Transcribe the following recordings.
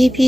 EP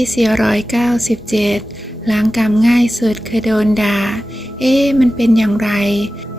497 ล้างกรรมง่ายสุดคือโดนด่า เอ๊ะมันเป็นอย่างไร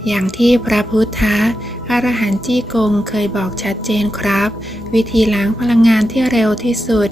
อย่างที่พระพุทธ อรหันต์จี้กงเคยบอกชัดเจนครับ วิธีล้างพลังงานที่เร็วที่สุด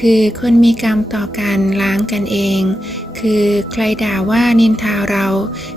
คือคนมีกรรมต่อกันล้างกันเอง คือใครด่าว่านินทาเรา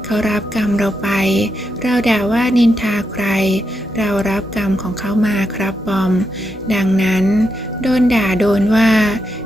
เขารับกรรมเราไป เราด่าว่านินทาใคร เรารับกรรมของเขามาครับบอม ดังนั้นโดนด่าโดนว่า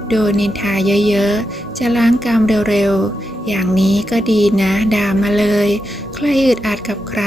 โดนนินทาเยอะๆ จะล้างกรรมเร็วๆ อย่างนี้ก็ดีนะด่ามาเลย ใครอึดอัดกับใคร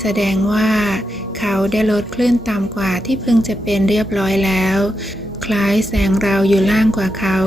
แสดงว่า เขาได้ลดคลื่นต่ำกว่าที่พึงจะเป็นเรียบร้อยแล้ว คล้ายแสงเราอยู่ล่างกว่าเขา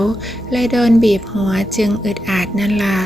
เลยโดนบีบหัวจึงอึดอัดนั่นละ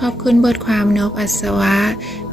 ขอบคุณบทความนกอัศวะ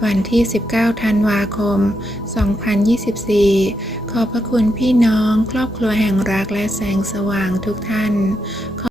วันที่ 19 ธันวาคม 2024 ขอบพระคุณพี่น้องครอบครัวแห่งรักและแสงสว่างทุกท่าน